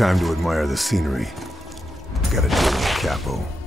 Time to admire the scenery. Gotta deal Capo.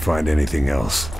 Find anything else.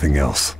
Nothing else.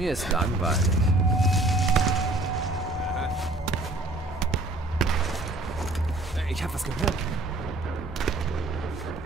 Mir ist langweilig. Äh, Ich habe was gehört.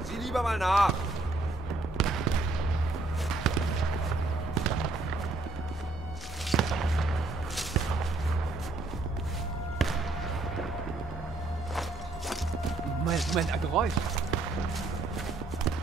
Sieh lieber mal nach. Moment, ein Geräusch.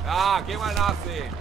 Ja, geh mal nachsehen.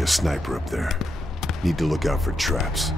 A sniper up there. Need to look out for traps.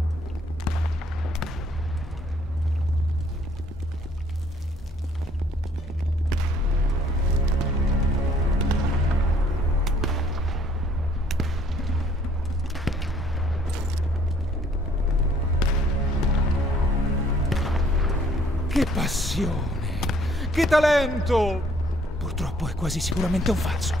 Quasi sicuramente un falso.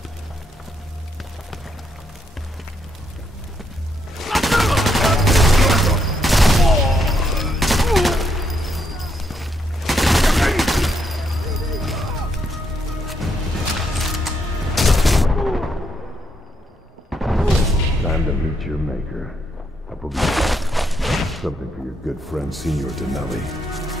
friend Senior Denali.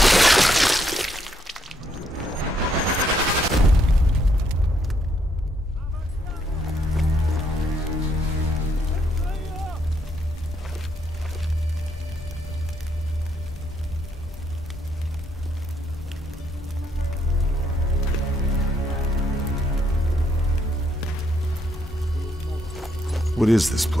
Is this place?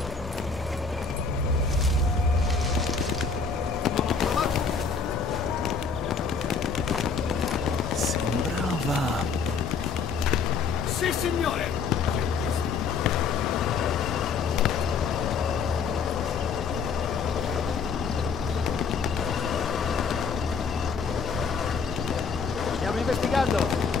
investigando.